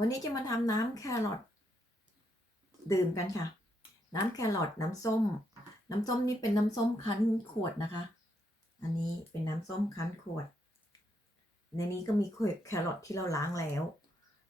วันนี้จะมาทำน้ำแครอทดื่มกันค่ะ น้ำแครอทน้ำส้ม น้ำส้มนี่เป็นน้ำส้มคั้นขวดนะคะ อันนี้เป็นน้ำส้มคั้นขวด ในนี้ก็มีแครอทที่เราล้างแล้ว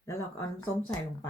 แล้วเราก็เอาน้ำส้มใส่ลงไป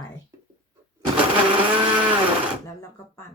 แล้วเราก็ปั่น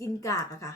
กินกากอะค่ะ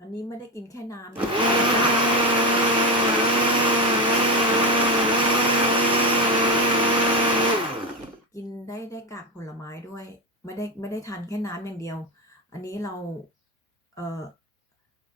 อันนี้ ได้กินแค่น้ำกินได้ได้กากผลไม้ด้วย ไม่ได้ไม่ได้ทานแค่น้ำอย่างเดียว อันนี้เราเอ่อ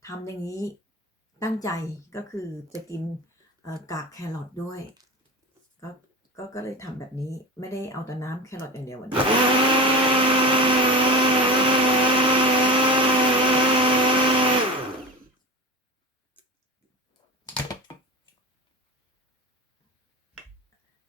ทำอย่างนี้ตั้งใจก็คือจะกินกากแครอทด้วย ก็ก็ก็เลยทำแบบนี้ไม่ได้เอาแต่น้ำแครอทอย่างเดียววันนี้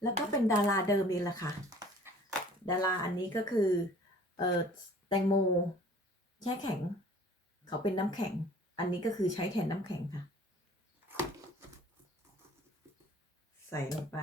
แล้วก็เป็นดาราเดิมนี่แหละค่ะ ดาราอันนี้ก็คือเอ่อแตงโมแช่แข็ง เขาเป็นน้ำแข็ง อันนี้ก็คือใช้แทนน้ำแข็งค่ะ ใส่ลงไป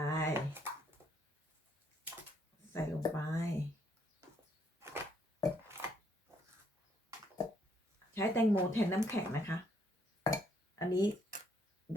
ใส่ลงไป ใช้แตงโมแทนน้ำแข็งนะคะ อันนี้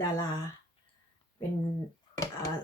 ดาราเป็นอ่า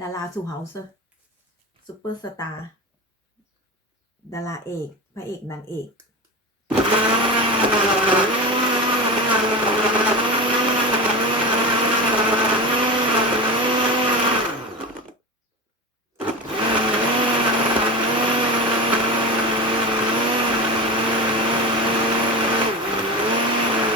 ดาราสู่เฮาส์ซูเปอร์สตาร์ดาราเอกพระเอกนางเอก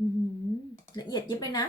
อื้อหือ ละเอียดยิบเลยนะ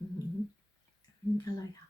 อืมอร่อยค่ะ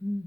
อืม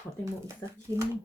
ขอแตงโมอีกสักชิ้นหนึง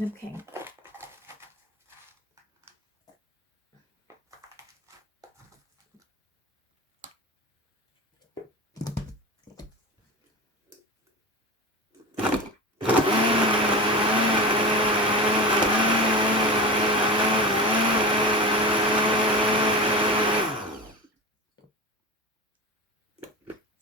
น้ำแข็ง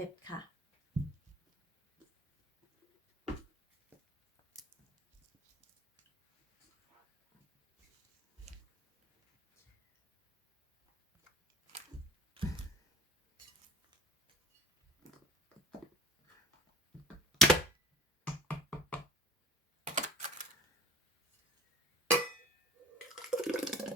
ร็จค่ะ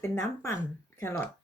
เป็นน้ำปั่นแครอท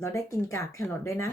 เราได้กินกากแครอทด้วยนะ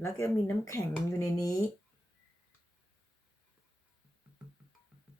แล้วก็มีน้ำแข็งอยู่ในนี้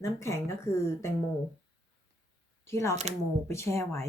น้ำแข็งก็คือแตงโม ที่เราแตงโมไปแช่ไว้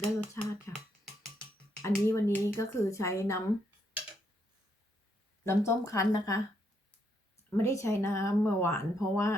ได้รสชาติค่ะ อันนี้วันนี้ก็คือใช้น้ำน้ำส้มคั้นนะคะ ไม่ได้ใช้น้ำหวาน เพราะว่า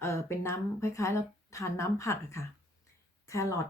เออเป็นน้ำคล้ายๆ เราทานน้ำผักอะค่ะ แครอท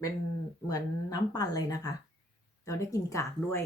เป็นเหมือนน้ำปั่นเลยนะคะ เราได้กินกากด้วย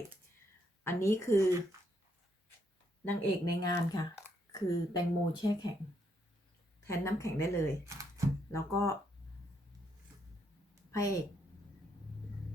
อันนี้คือนางเอกในงานค่ะ คือแตงโมแช่แข็ง แทนน้ำแข็งได้เลย แล้วก็พระเอก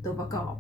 ตัวประกอบ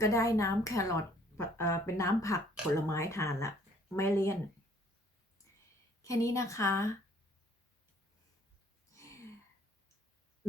ก็ได้น้ำแครอท เป็นน้ำผักผลไม้ทานละ ไม่เลี่ยน แค่นี้นะคะ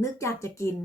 นึกอยากจะกิน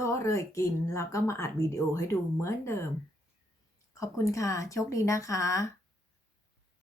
ก็เลยกิน แล้วก็มาอัดวิดีโอให้ดูเหมือนเดิม ขอบคุณค่ะ โชคดีนะคะ